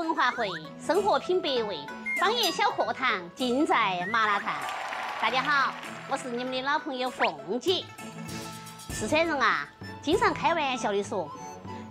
文化会，生活品百味，方言小课堂尽在麻辣烫。大家好，我是你们的老朋友凤姐。四川人啊，经常开玩笑的说，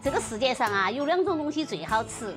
这个世界上啊有两种东西最好吃，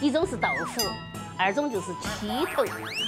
一种是豆腐，二种就是七头。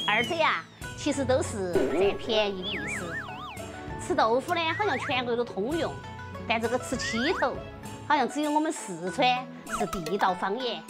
二者呀，其实都是占便宜的意思。吃豆腐呢，好像全国都通用，但这个吃七头。好像只有我们四川是地道方言，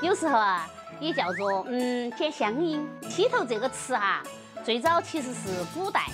有时候啊也叫做嗯捡香烟。七头这个词哈，最早其实是古代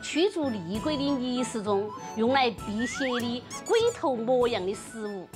驱逐厉鬼的仪式中用来辟邪的鬼头模样的食物，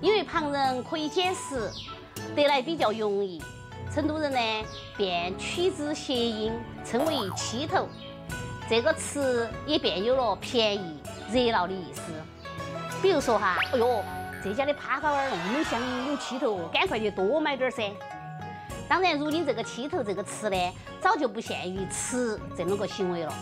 因为旁人可以捡食，得来比较容易，成都人呢便取之谐音，称为七头。这个词也便有了便宜、热闹的意思。比如说哈，哎呦，这家的耙耙儿那么香，有七头，赶快去多买点儿噻。当然，如今这个“七头”这个词呢，早就不限于吃这么个行为了。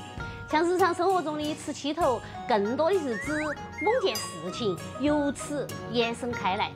像日常生活中的吃七头，更多的是指某件事情由此延伸开来，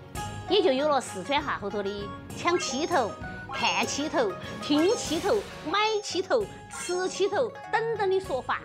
也就有了四川话后头的抢七头、看七头、听七头、买七头、吃七头等等的说法。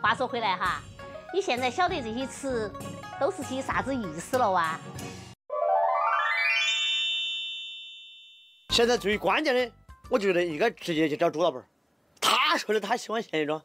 话说回来哈，你现在晓得这些词？都是些啥子意思了哇？现在最关键的，我觉得应该直接去找朱老板他说的他喜欢现装，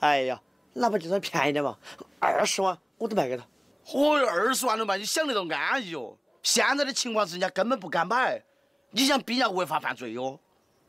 哎呀，哪怕就算便宜点嘛，二十万我都卖给他。嚯哟，二十万都卖，你想得到安逸哦？现在的情况是人家根本不敢买，你想逼人家违法犯罪哟？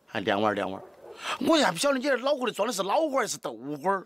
还两万两万，我还不晓得你这脑壳里装的是脑花还是豆花。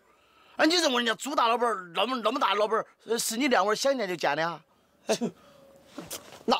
哎，你认为人家朱大老板那么那么大老板是你两万想见就见的啊？那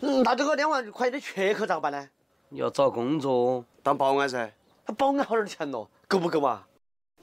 那这个两万块的缺口咋办呢？你要找工作当保安噻。那保安好点钱咯，够不够嘛？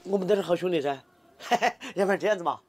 我们都是好兄弟噻。要不然这样子嘛，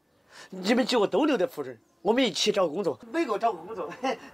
你们几个都留在福州，我们一起找工作，每个找个工作，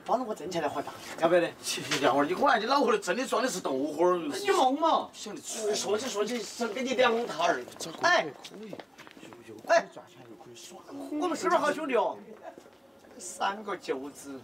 帮着我挣钱来还账，要不要得？两万，你我看你脑壳里真的装的是豆花你梦嘛？想的说起说起，是给你两套儿。哎。哎，我们是不是好兄弟哦？三个舅子。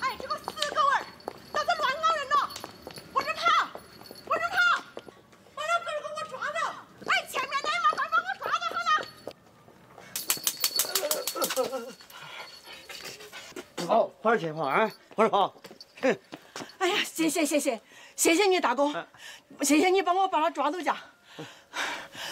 哎，这个死狗儿，咋子乱咬人了？不准跑，不准跑，把老狗儿给我抓到！哎，前面那麻烦把我抓到好了。跑，快点去跑啊！快点跑！哎呀，谢谢谢谢谢谢你大哥，谢谢你帮我把他抓到家。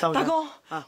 大哥，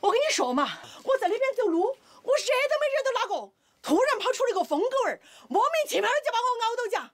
我跟你说嘛，我在那边走路，我惹都没惹到哪个，突然跑出了个疯狗儿，莫名其妙的就把我咬到家。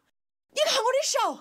你看我的手，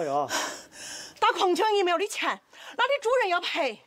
哎呀，打狂犬疫苗的钱，那的主人要赔。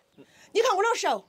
你看我的手，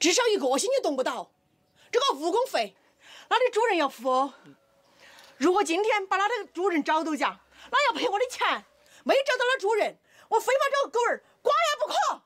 至少一个星期动不到。这个误工费，那的主人要付。如果今天把那的主人找到家，那要赔我的钱。没找到那主人，我非把这个狗儿剐了不可。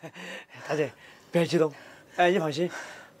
大姐，别激动，哎，你放心，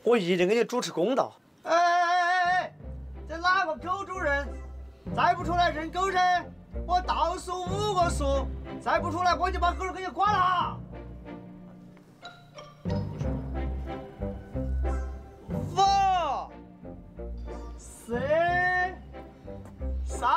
我一定给你主持公道。哎哎哎哎哎，这哪个狗主人再不出来认狗噻？我倒数五个数，再不出来我就把狗儿给你剐了。五、四、三、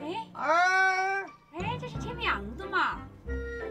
哎、二。哎，这是天亮的嘛？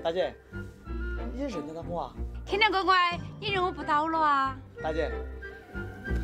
大姐。你认得到我啊？天亮乖乖，你认我不到了啊？大姐，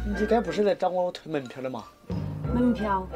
你该不是来找我退门票的嘛？门票？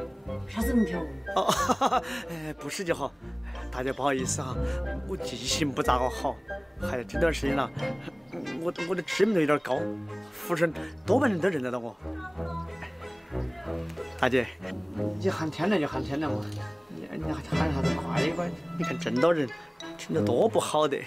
啥子门票？哦，哎，不是就好。大姐不好意思哈，我记性不咋个好，还有这段时间了，我我的知名度有点高，福生多半人都认得到我。大姐，你喊天亮就喊天亮嘛，你你喊啥子乖乖？你看真多人。听得多不好的，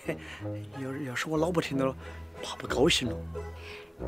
要要是我老婆听到了，怕不高兴了。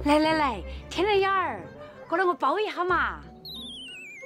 来来来，天亮眼儿，过来我抱一下嘛。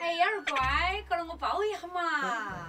哎，眼儿乖，过来我抱一下嘛。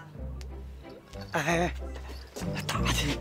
哎，大姐，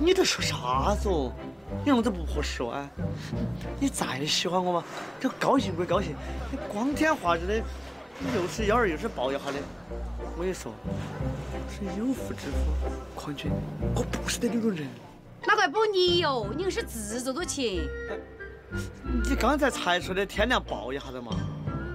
你在说啥子哦？你弄这不合适哦啊！你再喜欢我嘛，这高兴归高兴，你光天化日的，又是幺儿又是抱一下的，我跟你说。是有妇之夫，况且我不是那种人。哪怪不你哟？你硬是自作多情。你刚才才说的天亮抱一下的嘛。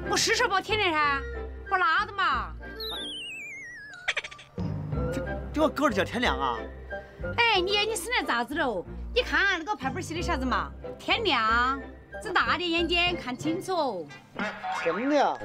我是说抱天亮噻，抱拉的嘛？这这个狗儿叫天亮啊？哎，你眼睛生来咋子喽？你看那个牌牌写的啥子嘛？天亮，睁大点眼睛看清楚。真的呀？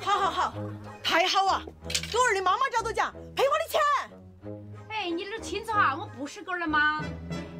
好好好，太好啊！狗儿的妈妈找到家，赔我的钱。哎，你点清楚哈，我不是狗儿的吗？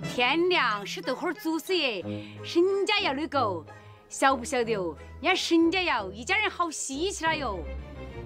天亮是豆花儿祖师爷沈家窑的狗，晓不晓得哦？人家沈家窑一家人好稀奇了哟。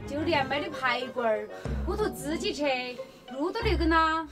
就连卖的排骨儿，骨头自己吃，路都留给呢。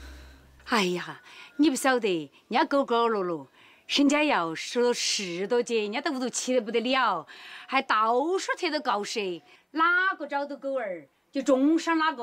哎呀，你不晓得，人家狗狗乐乐，沈家窑收了十多节，人家在屋头气得不得了，还到处贴着告示，哪个找到狗儿就重赏哪个。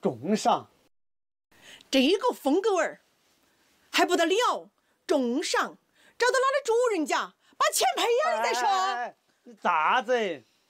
重赏？这个疯狗儿还不得了，重赏，找到他的主人家，把钱赔了你再说。哎你咋子？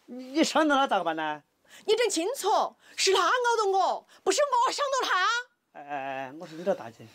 你你伤到他咋个办呢？你整清楚，是他咬到我，不是我伤到他。哎哎哎，我说你这大姐，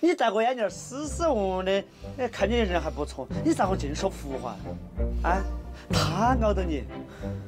你戴个眼镜斯斯文文的，哎，看你人还不错，你咋个净说胡话？啊，他咬到你，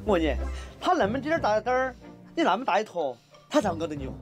我问你，他那么点儿大点儿，你那么大一坨，他咋个咬到你哦？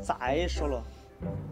再说了，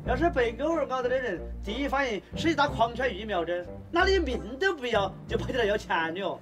要是被狗儿咬到的人，第一反应是一打狂犬疫苗针，哪里命都不要就跑起来要钱的哦。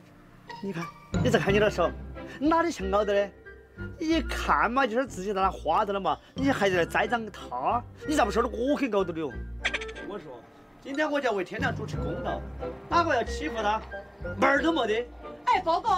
你看，你再看你的手，哪里像咬到的？一看嘛，就是自己在那花着了嘛，你还在那栽赃他，你咋不说的我去搞到的哟？我说，今天我就要为天亮主持公道，哪个要欺负他，门儿都没得。哎，包哥，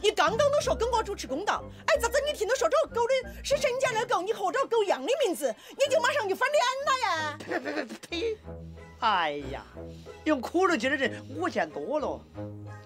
你刚刚都说跟我主持公道，哎，咋子你听到说这个狗的是沈家的狗，你和这个狗一样的名字，你就马上就翻脸了呀？呸呸呸！哎呀，用苦肉计的人我见多了，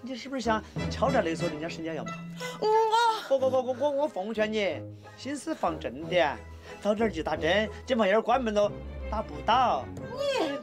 你是不是想敲诈勒索人家沈家要嘛？我我我我我我我奉劝你，心思放正点，早点去打针，这玩意儿关门了，打不倒。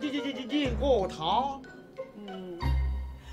你你你你你我他，嗯，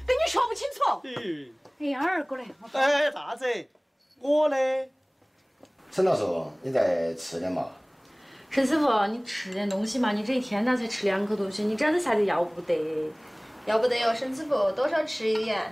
跟你说不清楚。咦，哎，二儿过来，我哎啥子？我嘞？陈老叔，你再吃点嘛。沈师傅，你吃点东西嘛！你这一天哪才吃两口东西，你这样子下去要不得。要不得哟，沈师傅，多少吃一点。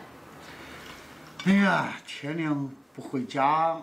哎呀，天亮不回家，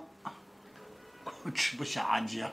我吃不下去啊。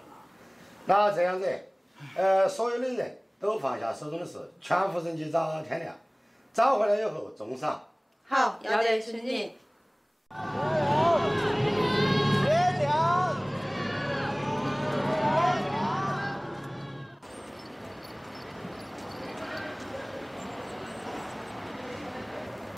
那这样子，呃，所有的人都放下手中的事，全副人去找天亮，找回来以后重赏。好，要得，孙景。天亮。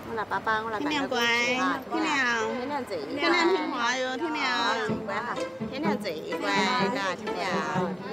我来爸爸，我来天亮乖，天亮，天亮最天亮听话哟，天亮。最乖哈，天亮最乖，嘎，天亮，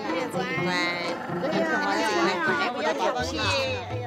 天亮最乖，哎，不要调皮，哎呀，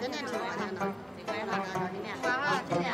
天亮听话呢，最乖了，天亮，好好，天亮。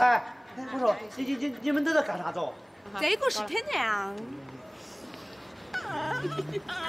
哎，我说，你你你你们都在干啥子哦？这个是天亮。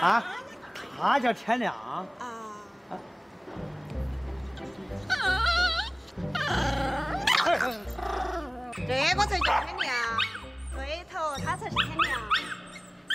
啊？他叫天亮？啊。这个才叫天亮，对头，他才是天亮。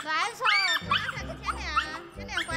再说，他才是天亮，天亮乖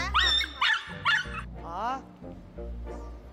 哈。啊？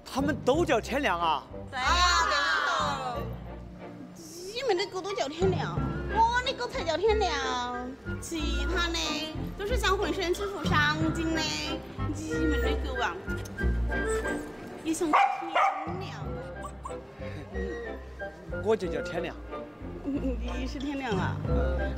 他们都叫天亮啊？对呀，对头。你们的狗都叫天亮，我的狗才叫天亮。其他的都是想浑身支付赏金的。你们的狗啊，一想天亮。我就叫天亮。你是天亮啊？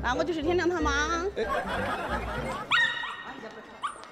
那我就是天亮他妈。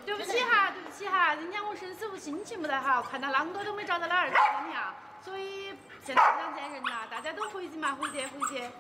对不起哈，对不起哈，人家我沈师傅心情不太好，看到啷个都没找到他儿子天亮，所以现在不想见人了，大家都回去嘛，回去回去。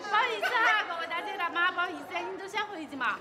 不好意思哈，各位大姐大妈，不好意思，你们都想回去嘛？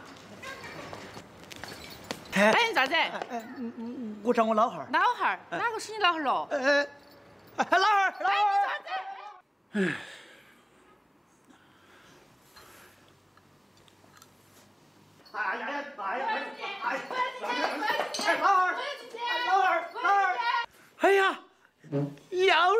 哎，哎，啥子？哎，嗯嗯，我找我老汉儿。老汉儿，哪个是你老汉儿喽？哎，老汉儿，老汉儿。哎。哎呀呀！哎呀！哎呀！哎，老二，老二，老二！哎呀，幺儿！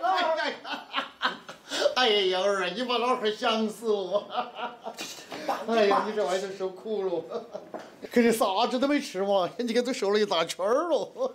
老二！哎呀，幺儿，你把老汉想死我！哎呀，你这外头受苦了，可是啥子都没吃嘛，你看都瘦了一大圈了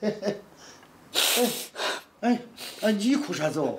哎哎哎，你哭啥子哦？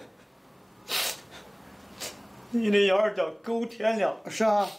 你的幺儿叫狗天亮，是啊，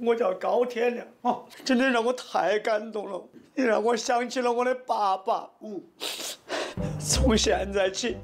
我叫高天亮。哦，真的让我太感动了，你让我想起了我的爸爸。嗯，从现在起，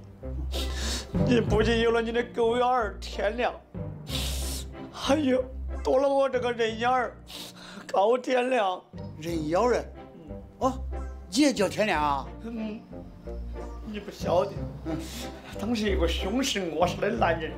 你不仅有了你的狗幺儿天亮，还有多了我这个人幺儿高天亮。人妖人，也叫天亮啊？嗯，你不晓得，当时有个凶神恶煞的男人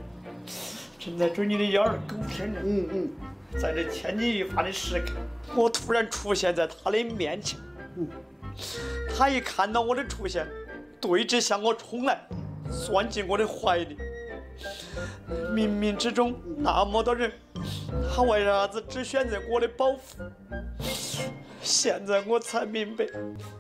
正在追你的幺儿狗天亮。嗯嗯，在这千钧一发的时刻，我突然出现在他的面前。嗯，他一看到我的出现，对峙向我冲来，钻进我的怀里。冥冥之中那么多人，他为啥子只选择我的保护？现在我才明白，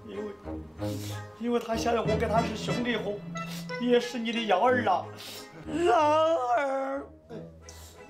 因为因为他晓得我跟他是兄弟伙，也是你的幺儿啊。然而，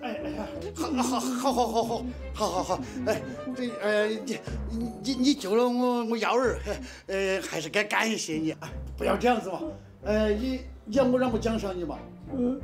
哎哎呀，好好好好好好好好好，哎，这呃你你你你救了我我幺儿，呃还是该感谢你啊！不要这样子嘛，呃你你要我让我奖赏你嘛？嗯，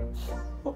我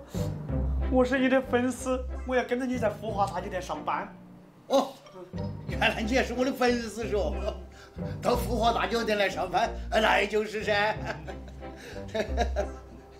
我是你的粉丝，我要跟着你在富华大酒店上班。哦，原来你也是我的粉丝说，到富华大酒店来上班，来就是噻。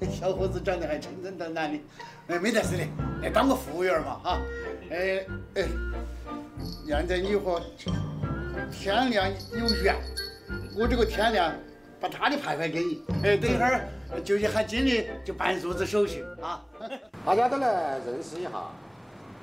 小伙子长得还清清淡淡的，哎，没得事的，哎，当个服务员嘛，哈，哎哎，现在你和天亮有缘，我这个天亮把他的牌牌给你，哎，等一会儿就去喊经理就办入职手续啊。大家都来认识一下，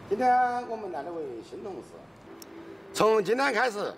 今天我们来了位新同事，从今天开始，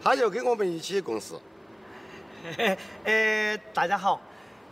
他就跟我们一起共事。呃，大家好，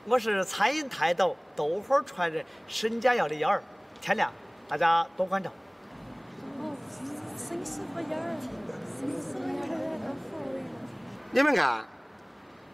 我是餐饮泰斗豆花传人沈家窑的幺儿天亮，大家多关照。沈师傅幺儿，沈师傅幺儿，你们看，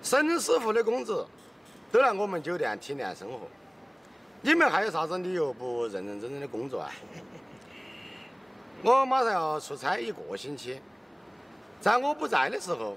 沈师傅的工资都来我们酒店体验生活，你们还有啥子理由不认认真真的工作啊？我马上要出差一个星期，在我不在的时候，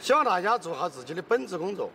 希望大家做好自己的本职工作。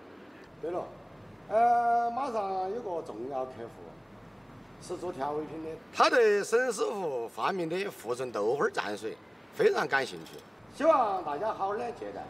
对了，呃，马上有个重要客户是做调味品的，他对沈师傅发明的富顺豆花蘸水非常感兴趣，希望大家好好的接待。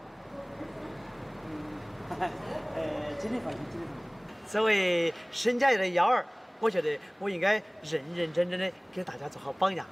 呃，经理放心，经理放心。作为沈家窑的幺儿，我觉得我应该认认真真的给大家做好榜样。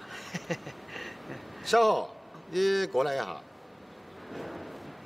小何，你过来一下，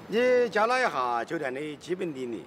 你教了一下酒店的基本理念，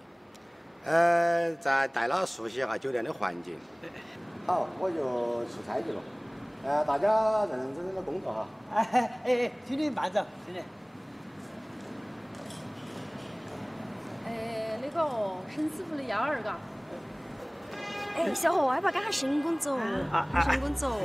呃，再带他熟悉一下酒店的环境。好，我就出差去了，呃，大家认认真真的工作哈。哎哎哎，经理慢走，经理。哎，那个沈师傅的幺儿嘎。哎，小何，要不要赶下新工作？新工作。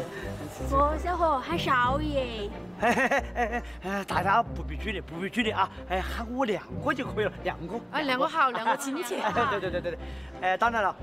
不，小何喊少爷。哎哎哎哎，大家不必拘礼，不必拘礼啊！哎，喊我亮哥就可以了，亮哥。哎，亮哥好，亮哥亲切。对对对对对。哎，当然了，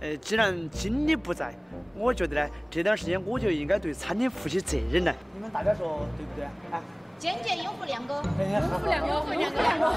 呃，既然经理不在，我觉得呢，这段时间我就应该对餐厅负起责任来。你们大家说对不对？啊？坚决拥护亮哥，拥护亮哥，拥护亮哥。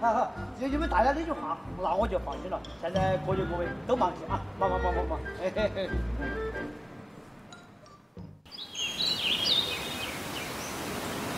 好好，有你们大家这句话，那我就放心了。现在各就各位，都忙去啊，忙忙忙忙忙。嘿嘿嘿。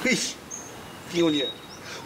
嘿，有你，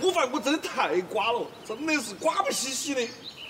我发现我真的太瓜了，真的是瓜不兮兮的，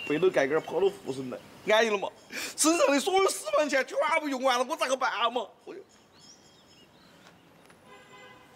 背着盖杆跑到富顺来，安逸了嘛？身上的所有私房钱全部用完了，我咋个办嘛？哎呦！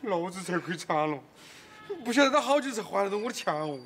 老子才亏惨了，不晓得他好久才还得到我的钱哦。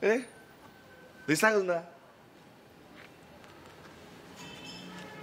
哎，那三个人呢？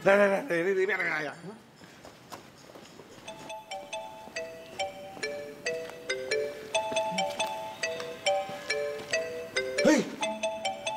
来来来，那那那边来看一下。嘿，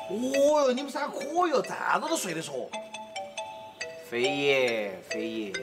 哦哟，你们三个可以哦，站着都睡得着。非也非也，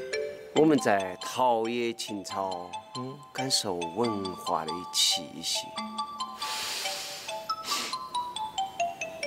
我们在陶冶情操，嗯，感受文化的气息。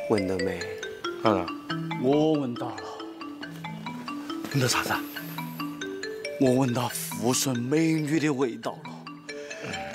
闻到没？啊，我闻到了。闻到啥子？我闻到富顺美女的味道了。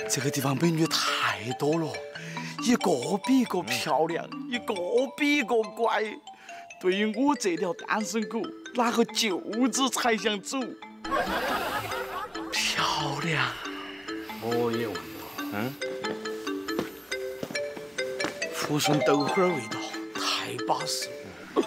这个地方美女太多了，一个比一个漂亮，一个比一个乖。对于我这条单身狗，哪个舅子才想走？漂亮。我也问了，嗯，抚顺豆花儿味道太巴适了，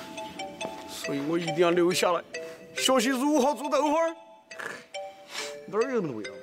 所以我一定要留下来，学习如何做豆花儿。哪儿有那么味道嘛？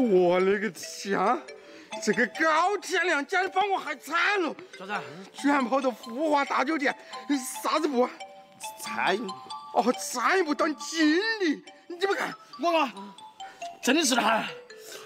我勒个天！这个高天亮简直把我害惨了！啥子？居然跑到富华大酒店，啥子部？餐饮。哦，再也不当经理，你们看，我啊，真的是的哈。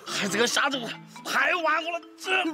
还这个下子太玩我了，这。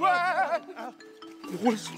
我的是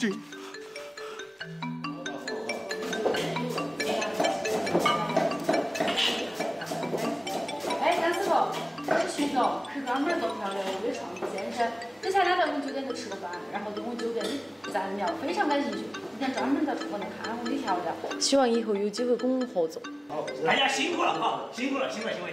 徐总，是专门做漂流的创意先生。之前他在我们酒店头吃过饭，然后对我们酒店的蘸料非常感兴趣，今天专门到厨房来看我们的调料，希望以后有机会跟我们合作。好，大家辛苦了哈，辛苦了，辛苦了，辛苦了，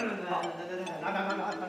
辛苦了。好，来来来来来来。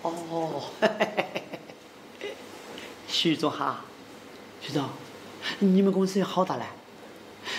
哦，徐总哈，徐总，你们公司有好大嘞？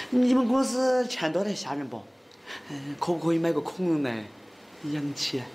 你们公司钱多得吓人不？嗯，可不可以买个恐龙来养起来？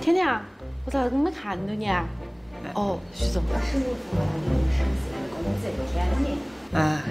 天亮，我咋没看到你啊？哦，徐总。二十五副零十四的工资，天亮。啊。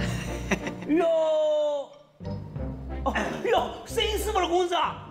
哟，哦哟，摄影师傅的工资啊？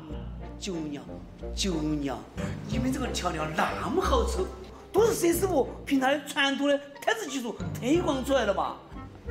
九娘，九娘，你们这个调料那么好吃，都是沈师傅凭他的传统的特制技术推广出来的吧？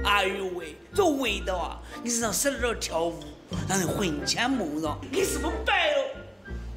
哎呦喂，这味道啊，你身上使点调舞，让人魂牵梦绕，你是不是白了？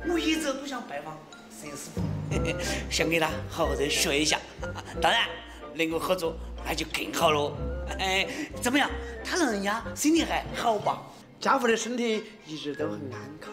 我一直都想拜访摄师傅，想给他好好的学一下。当然，能够合作那就更好了。哎，怎么样？他老人家身体还好吧？家父的身体一直都很安康。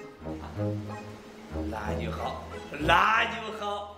那就好，那就好。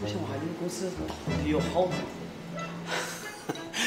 我想问下你们公司到底有好多？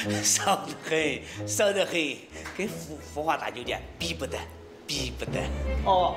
少得很，少得很，跟富富华大酒店比不得，比不得。哦，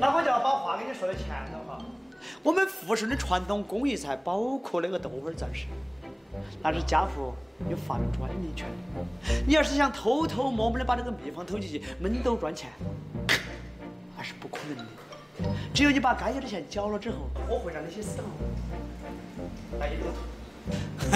那我就要把话给你说的前头哈。我们富顺的传统工艺菜，包括那个豆花钻石，那是家父有发明专利权的。你要是想偷偷摸摸的把这个秘方偷进去，闷头赚钱，那是不可能的。只有你把该交的钱交了之后，我会让那些死党来一个头。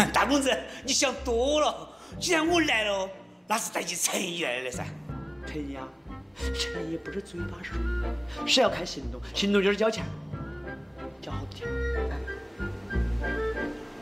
大公子，你想多了。既然我来了，那是带起诚意来的噻。诚意啊，诚意不是嘴巴说，是要看行动。行动就是交钱，交好多钱。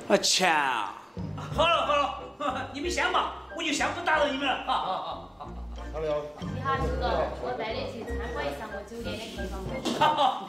啊，钱啊！好了好了，你们先忙，我就先不打扰你们了。好好好好。好了。你好，徐总，我带你去参观一下我酒店的客房。好好。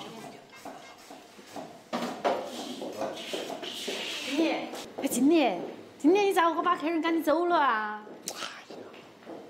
经理，哎，经理。今天你咋个把客人赶紧走了啊？哎呀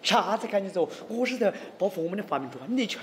啥子赶紧走？我是在保护我们的发明专利权。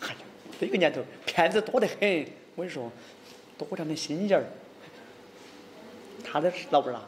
哎呀，这个年头骗子多得很，我跟你说，多长点心眼儿。他那是老板啊，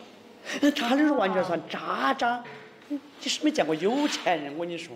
他那是完全算渣渣。你是没见过有钱人，我跟你说。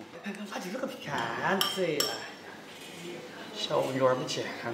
他就是个骗子。小女儿没健康。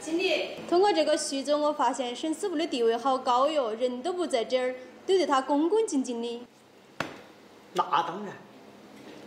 经理，通过这个徐总，我发现沈师傅的地位好高哟，人都不在这儿。都对他恭恭敬敬的。那当然，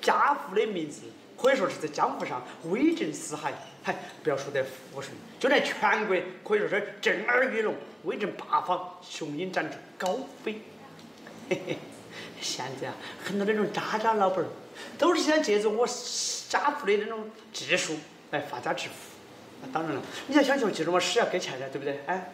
家父的名字可以说是在江湖上威震四海。嗨，不要说在富顺，就在全国可以说是震耳欲聋，威震八方，雄鹰展翅高飞。嘿嘿，现在啊，很多那种渣渣老板儿，都是想借助我家父的那种技术来发家致富。那当然了，你要想学技术嘛，是要给钱的，对不对？哎，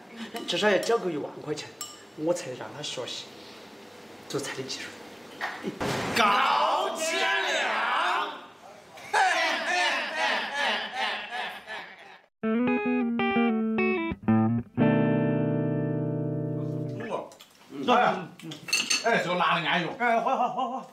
至少要交够一万块钱，我才让他学习。做菜的技术，高天亮。哎，哎，这个拿的安哟。哎，好好好好。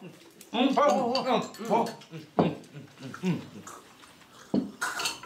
嗯，好，好，好，好。嗯嗯嗯嗯嗯。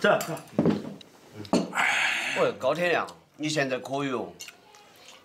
走走。喂，高天亮，你现在可以哦。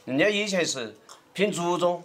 人家以前是拼祖宗。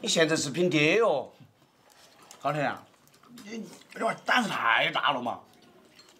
你现在是拼爹哟，高天啊，你这娃胆子太大了嘛！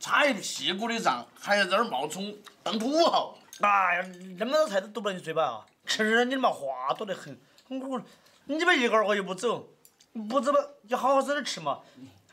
差一屁股的账，还要在那儿冒充当土豪。哎呀，那么多菜都堵不到你嘴巴啊！吃你他妈话多得很，我你们一个二个又不走，不走嘛，就好好在这吃嘛，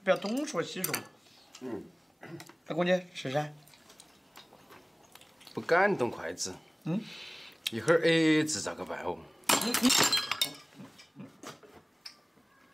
不要东说西说。嗯，大姑娘吃噻。不敢动筷子。嗯。一会儿 AA 制咋个办哦？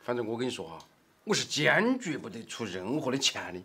反正我跟你说哈，我是坚决不得出任何的钱的，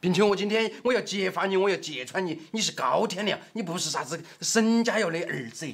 并且我今天我要揭发你，我要揭穿你，你是高天亮，你不是啥子沈家耀的儿子。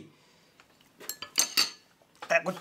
哎，我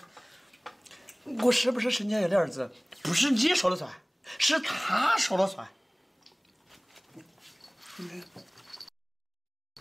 我是不是沈家耀的儿子？不是你说了算，是他说了算。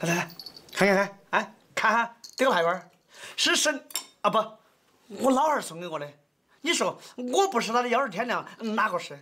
来来来，看看看，哎，看哈，这个牌儿是沈啊不，我老二送给我的。你说我不是他的幺儿天亮，哪个是？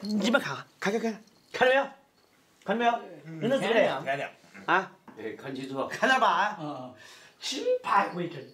你们看哈，看看看，看到没有？看到没有？认得字天亮，天亮啊！哎，看清楚，看到吧？嗯，金牌为证，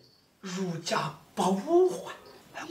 如假包换。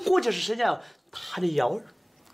我就是沈家他的幺儿，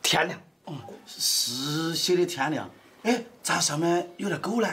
天亮。嗯，是写的天亮。哎，咋上面有条狗呢？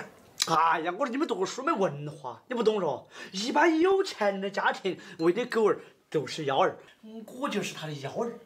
哎呀，我说你们读过书没文化，你不懂嗦？一般有钱人的家庭喂的狗儿都是幺儿，我就是他的幺儿。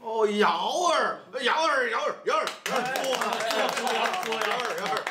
哦，幺儿，幺儿，幺儿，幺儿，幺儿，幺儿，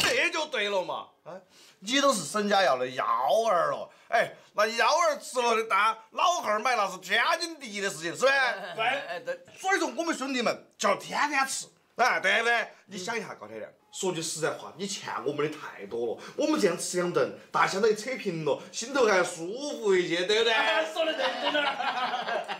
这就对了嘛。哎，你都是沈家要的幺儿了，哎，那幺儿吃了的单，老汉儿买那是天经地义的事情，是吧？对，哎对。所以说我们兄弟们就要天天吃，哎，对不对？你想一下，高天亮。说句实在话，你欠我们的太多了。我们这样吃两顿，大家都扯平了，心头还舒服一些，对不对？说的对，真的。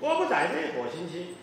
我们在这一个星期，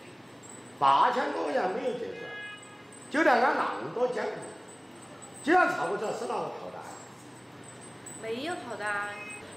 八千多块钱没有结算，就连俺那么多监控，竟然查不多是哪个套单。没有套单，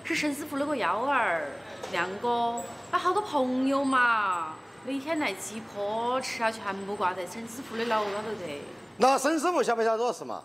是沈师傅那个幺儿亮哥，他好多朋友嘛，每天来鸡婆吃啊，全部挂在沈师傅的楼高头的。那沈师傅晓不晓得这事嘛？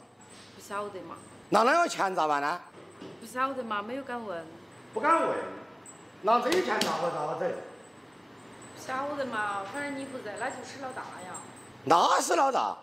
不晓得嘛。那那个钱咋办呢？不晓得嘛，没有敢问。不敢问。那这些钱咋个咋个整？不晓得嘛，反正你不在，那就是老大呀。那是老大，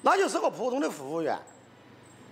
那就是个普通的服务员。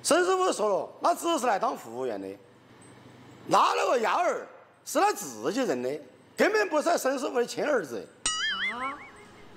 沈师傅说了，那只是来当服务员的。那那个幺儿是他自己认的，根本不是沈师傅的亲儿子。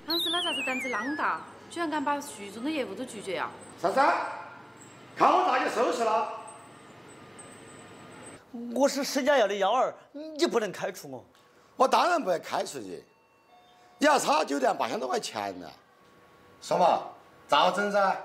啊？那是那啥子胆子啷大？居然敢把徐总的业务都拒绝啊！啥子？看我咋就收拾了！我是沈家耀的幺儿，你不能开除我。我当然不会开除你。你要差酒店八千多块钱呢。说嘛，咋整噻？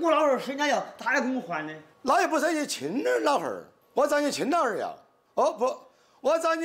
我老二沈家耀，他要跟我还的。那又不是你亲儿老汉儿，我找你亲老儿要。哦不，我找你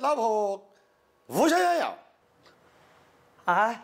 老婆吴小姐要。啊？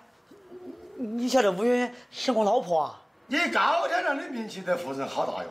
你晓得吴媛媛是我老婆啊？你高天亮的名气在湖城好大哟，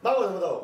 哪个认不到？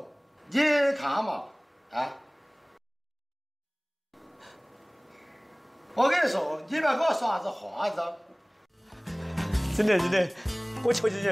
你看嘛，啊！我跟你说，你不要跟我耍啥子花招。真的真的，我求求你，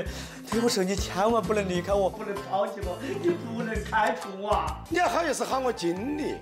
对我说你千万不能离开我，不能抛弃我，你不能开除我啊！你好意思喊我经理？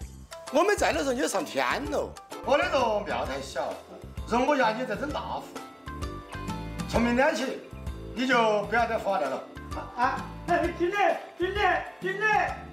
我们在的时候你就上天了。我的罗庙太小，容我压你再整大户。从明天起，你就不要再发来了。啊！哎，经理，经理，经理，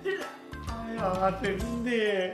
经理！哎呀，经理，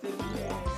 经理。